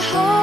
heart.